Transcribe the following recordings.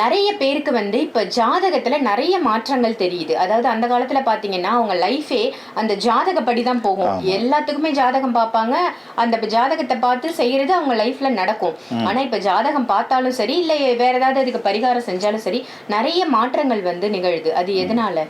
நிறைய பேருக்கு வந்து இப்போ ஜாதகத்துல நிறைய மாற்றங்கள் தெரியுது. அதாவது அந்த காலத்துல பாத்தீங்கன்னா அவங்க லைஃபே அந்த ஜாதகப்படி தான் போகும் எல்லாத்துக்குமே ஜாதகம் பார்ப்பாங்க. அந்த ஜாதகத்தை பார்த்து செய்யறது அவங்க லைஃப்ல நடக்கும். ஆனா இப்ப ஜாதகம் பார்த்தாலும் சரி இல்ல வேற ஏதாவது அதுக்கு பரிகாரம் செஞ்சாலும் சரி நிறைய மாற்றங்கள் வந்து நிகழுது. அது எதனால?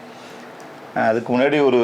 அதுக்கு முன்னாடி ஒரு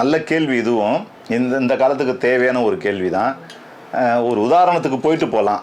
நல்ல கேள்வி இதுவும். இந்த இந்த காலத்துக்கு தேவையான ஒரு கேள்வி தான் ஒரு உதாரணத்துக்கு போயிட்டு போகலாம்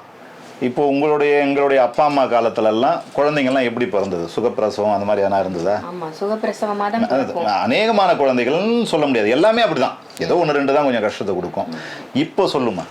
இப்போ உங்களுடைய எங்களுடைய அப்பா அம்மா காலத்துலலாம் குழந்தைங்கள்லாம் எப்படி பிறந்தது? சுகப்பிரசவம் அந்த மாதிரி எதனா இருந்ததா? தான் அநேகமான குழந்தைகள்னு சொல்ல முடியாது. எல்லாமே அப்படிதான். ஏதோ ஒன்று ரெண்டு தான் கொஞ்சம் கஷ்டத்தை கொடுக்கும். இப்போ சொல்லுமா?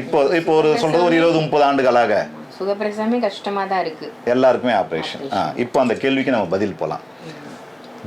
இப்போ இப்போ ஒரு சொல்றது ஒரு இருபது முப்பது ஆண்டுகளாக. சுகப்பிரசவமே கஷ்டமா தான் இருக்கு. எல்லாருக்குமே ஆப்ரேஷன். ஆ இப்போ அந்த கேள்விக்கு நம்ம பதில் போகலாம்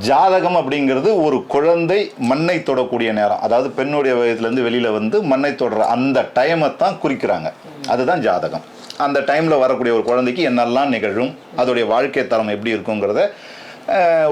ஜாதகம் அப்படிங்கிறது ஒரு குழந்தை மண்ணை தொடக்கூடிய நேரம். அதாவது பெண்ணுடைய வயதுலேருந்து வெளியில் வந்து மண்ணை தொடர அந்த டைமை தான் குறிக்கிறாங்க. அதுதான் ஜாதகம். அந்த டைமில் வரக்கூடிய ஒரு குழந்தைக்கு என்னெல்லாம் நிகழும் அதோடைய வாழ்க்கை தரம் எப்படி இருக்குங்கிறத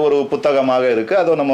ஒரு புத்தகமாக இருக்குது அது நம்ம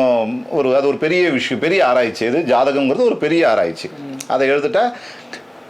ஒரு அது ஒரு பெரிய விஷயம் பெரிய ஆராய்ச்சி. இது ஜாதகங்கிறது ஒரு பெரிய ஆராய்ச்சி. அதை எழுதிட்டா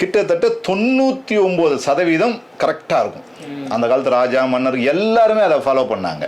கிட்டத்தட்ட தொண்ணூற்றி ஒம்பது சதவீதம் கரெக்டாக இருக்கும். அந்த காலத்து ராஜா மன்னர் எல்லாருமே அதை ஃபாலோ பண்ணாங்க.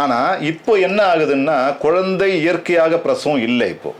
ஆனால் இப்போ என்ன ஆகுதுன்னா குழந்தை இயற்கையாக பிரசவம் இல்லை இப்போ.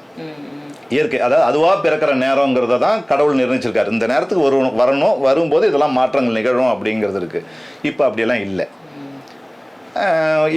இயற்கை அதாவது அதுவாக பிறக்கிற நேரங்கிறத தான் கடவுள் நிர்ணயிச்சிருக்காரு. இந்த நேரத்துக்கு வரும் வரணும் வரும்போது இதெல்லாம் மாற்றங்கள் நிகழும் அப்படிங்கிறது இருக்குது இப்போ அப்படியெல்லாம் இல்லை.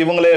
இவங்களே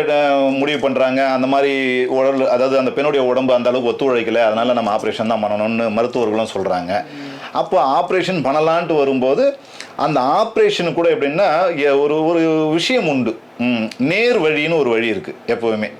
முடிவு பண்ணுறாங்க அந்த மாதிரி உடல் அதாவது அந்த பெண்ணுடைய உடம்பு அந்த அளவுக்கு ஒத்துழைக்கல அதனால் நம்ம ஆப்ரேஷன் தான் பண்ணணும்னு மருத்துவர்களும் சொல்கிறாங்க அப்போ ஆப்ரேஷன் பண்ணலான்ட்டு வரும்போது அந்த ஆப்ரேஷன் கூட எப்படின்னா ஒரு ஒரு விஷயம் உண்டு. நேர் வழின்னு ஒரு வழி இருக்குது எப்போவுமே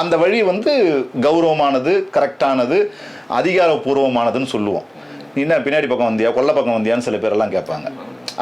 அந்த வழி வந்து கௌரவமானது கரெக்டானது அதிகாரப்பூர்வமானதுன்னு சொல்லுவோம். என்ன பின்னாடி பக்கம் வந்தியா கொல்ல பக்கம் வந்தியான்னு சில பேரெல்லாம் கேட்பாங்க.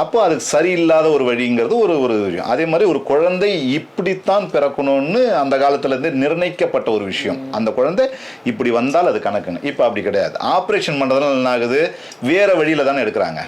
அப்போ அதுக்கு சரியில்லாத ஒரு வழிங்கிறது ஒரு ஒரு விஷயம். அதே மாதிரி ஒரு குழந்தை இப்படித்தான் பிறக்கணும்னு அந்த காலத்துலேருந்து நிர்ணயிக்கப்பட்ட ஒரு விஷயம். அந்த குழந்தை இப்படி வந்தால் அது கணக்குன்னு. இப்போ அப்படி கிடையாது. ஆப்ரேஷன் பண்ணுறதுனால என்ன ஆகுது? வேறு வழியில் தானே எடுக்கிறாங்க.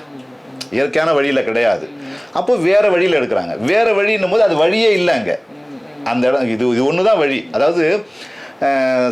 இயற்கையான வழியில் கிடையாது. அப்போ வேற வழியில் எடுக்கிறாங்க. வேற வழின்னும் போது அது வழியே இல்லைங்க அந்த இடம் இது இது ஒன்று தான் வழி. அதாவது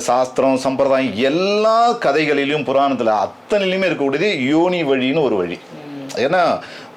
சாஸ்திரம் சம்பிரதாயம் எல்லா கதைகளிலும் புராணத்தில் அத்தனையிலுமே இருக்கக்கூடியது யோனி வழின்னு ஒரு வழி. ஏன்னா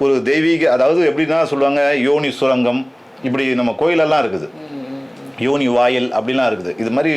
ஒரு தெய்வீக அதாவது எப்படின்னா சொல்லுவாங்க யோனி சுரங்கம் இப்படி நம்ம கோயிலெல்லாம் இருக்குது. யோனி வாயில் அப்படிலாம் இருக்குது. இது மாதிரி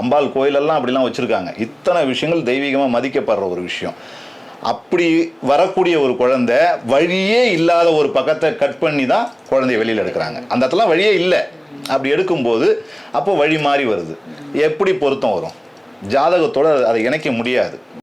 அம்பாள் கோயிலெல்லாம் அப்படிலாம் வச்சுருக்காங்க. இத்தனை விஷயங்கள் தெய்வீகமாக மதிக்கப்படுற ஒரு விஷயம். அப்படி வரக்கூடிய ஒரு குழந்தை வழியே இல்லாத ஒரு பக்கத்தை கட் பண்ணி தான் குழந்தைய வெளியில் எடுக்கிறாங்க. அந்த இடத்துல வழியே இல்லை. அப்படி எடுக்கும்போது அப்போ வழி மாறி வருது. எப்படி பொருத்தம் வரும்? ஜாதகத்தோட அதை இணைக்க முடியாது.